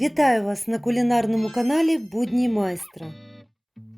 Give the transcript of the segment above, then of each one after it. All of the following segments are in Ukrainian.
Вітаю вас на кулінарному каналі Будні майстра.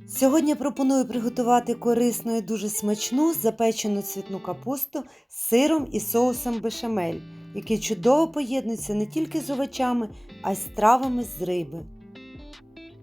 Сьогодні пропоную приготувати корисну і дуже смачну запечену цвітну капусту з сиром і соусом бешамель, який чудово поєднується не тільки з овочами, а й з травами з риби.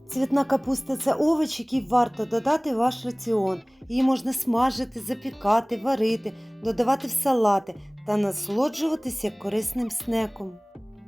Цвітна капуста це овоч, який варто додати в ваш раціон. Її можна смажити, запікати, варити, додавати в салати та насолоджуватися корисним снеком.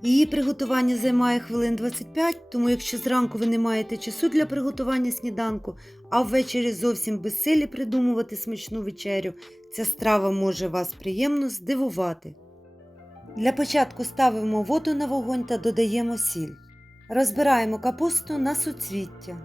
Її приготування займає хвилин 25, тому якщо зранку ви не маєте часу для приготування сніданку, а ввечері зовсім безсилі придумувати смачну вечерю, ця страва може вас приємно здивувати. Для початку ставимо воду на вогонь та додаємо сіль. Розбираємо капусту на суцвіття.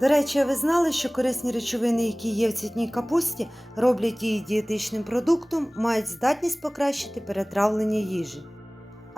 До речі, ви знали, що корисні речовини, які є в цвітній капусті, роблять її дієтичним продуктом, мають здатність покращити перетравлення їжі.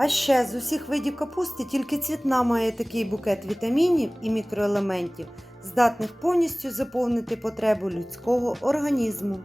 А ще з усіх видів капусти тільки цвітна має такий букет вітамінів і мікроелементів, здатних повністю заповнити потребу людського організму.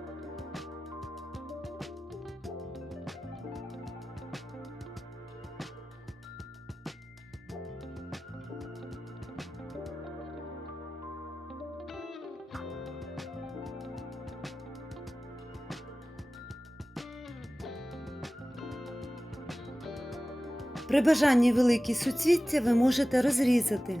При бажанні великі суцвіття ви можете розрізати.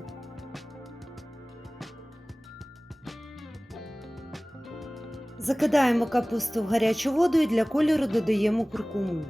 Закидаємо капусту в гарячу воду і для кольору додаємо куркуму.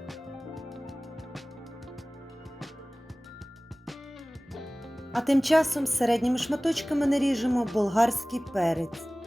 А тим часом середніми шматочками наріжемо болгарський перець.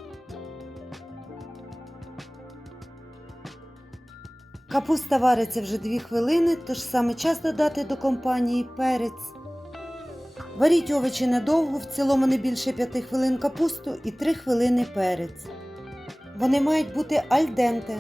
Капуста вариться вже 2 хвилини, тож саме час додати до компанії перець. Варіть овочі недовго, в цілому не більше 5 хвилин капусту і 3 хвилини перець. Вони мають бути альденте.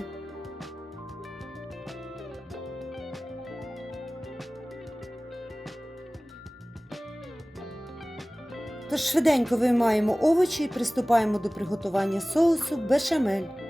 Тож швиденько виймаємо овочі і приступаємо до приготування соусу бешамель.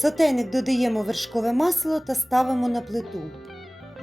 Сотейник додаємо вершкове масло та ставимо на плиту.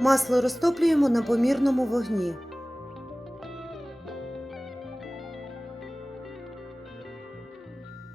Масло розтоплюємо на помірному вогні.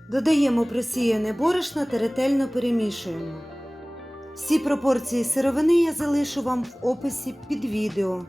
Додаємо просіяне борошно та ретельно перемішуємо. Всі пропорції сировини я залишу вам в описі під відео.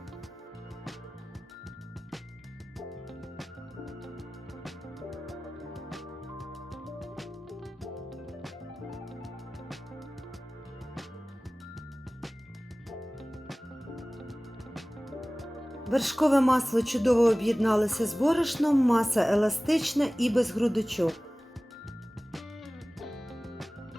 Вершкове масло чудово об'єдналося з борошном, маса еластична і без грудочок.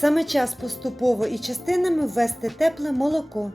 Саме час поступово і частинами ввести тепле молоко.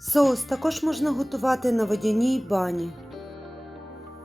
Соус також можна готувати на водяній бані.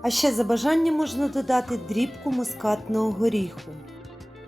А ще за бажанням можна додати дрібку мускатного горіху.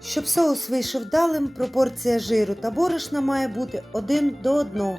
Щоб соус вийшов вдалим, пропорція жиру та борошна має бути 1 до 1.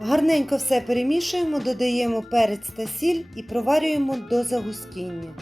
Гарненько все перемішуємо, додаємо перець та сіль і проварюємо до загустіння.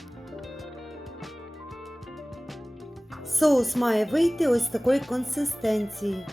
Соус має вийти ось такої консистенції.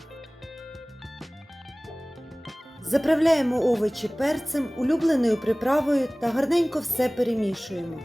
Заправляємо овочі перцем, улюбленою приправою та гарненько все перемішуємо.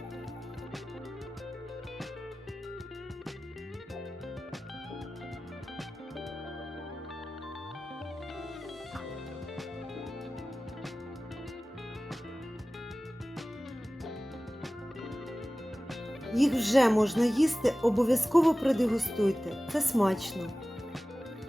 Їх вже можна їсти, обов'язково продегустуйте. Це смачно.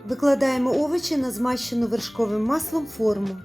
Викладаємо овочі на змащену вершковим маслом форму.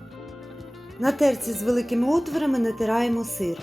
На терці з великими отворами натираємо сир.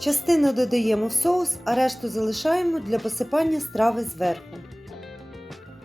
Частину додаємо в соус, а решту залишаємо для посипання страви зверху.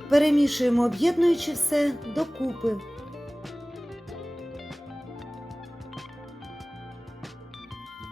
Перемішуємо, об'єднуючи все докупи.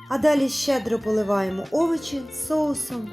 А далі щедро поливаємо овочі соусом.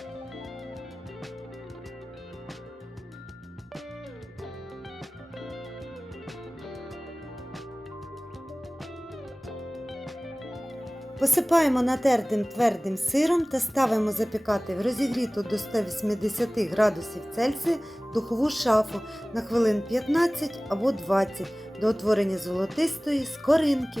Посипаємо натертим твердим сиром та ставимо запікати в розігріту до 180 градусів Цельсія духову шафу на хвилин 15 або 20 до утворення золотистої скоринки.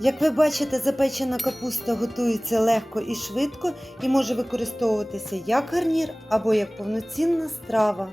Як ви бачите, запечена капуста готується легко і швидко і може використовуватися як гарнір або як повноцінна страва.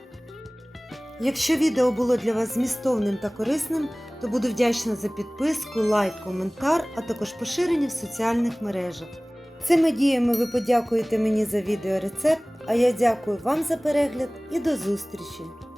Якщо відео було для вас змістовним та корисним, то буду вдячна за підписку, лайк, коментар, а також поширення в соціальних мережах. Цими діями ви подякуєте мені за відеорецепт, а я дякую вам за перегляд і до зустрічі!